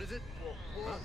What is it? Huh?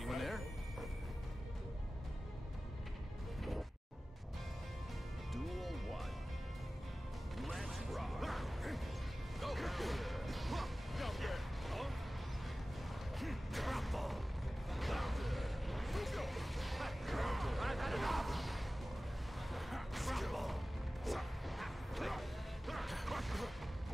Anyone there?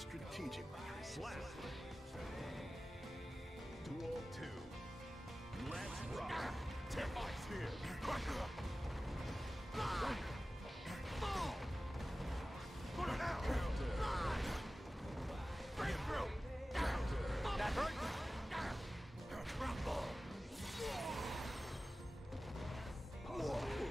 Strategic. Slap! Duel two. Let's rock. Ice here! Put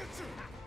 Onsitsu!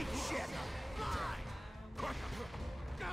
Eat shit. Go!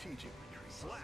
Strategic retreat. Slap!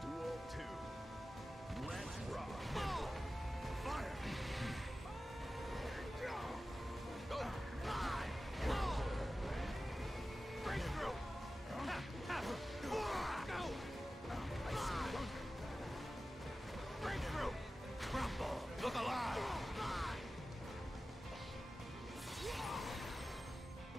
Duel two. Let's rock. Fire! Go.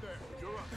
there. You're up.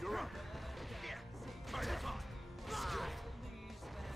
You're up. Fire!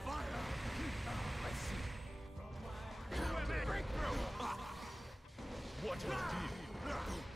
Fire! I see. Breakthrough! What a deal!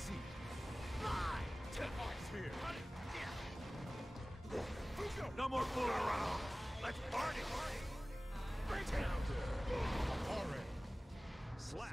seat. Mine! Here. No more fooling around. Let's party. Break down. Alright. Slap.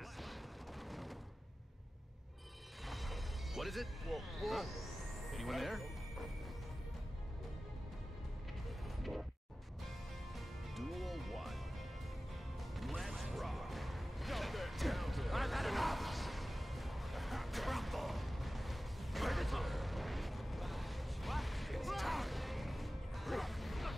What is it? Whoa. Whoa. Anyone there?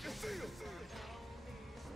Take a seal!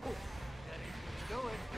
you doing.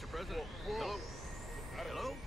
Mr. President. Whoa. Hello? Hello?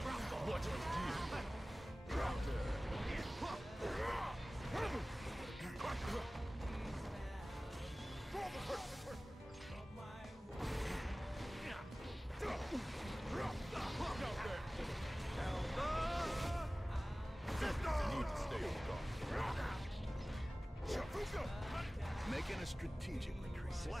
begin a strategic retreat. Slap.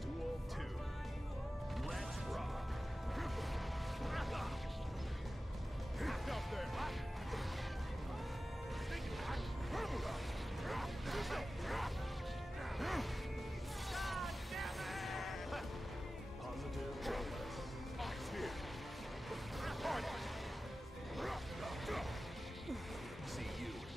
Duel 2. Let's rock. Up there.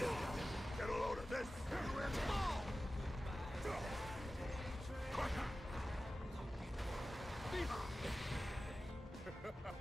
Get a load of this!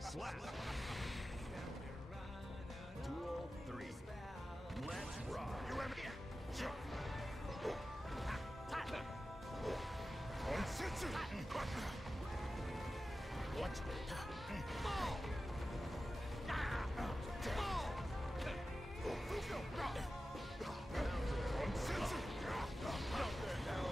Slap!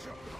Shut up.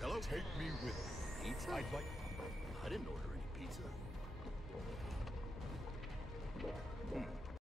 Hello? Take me with you. I'd like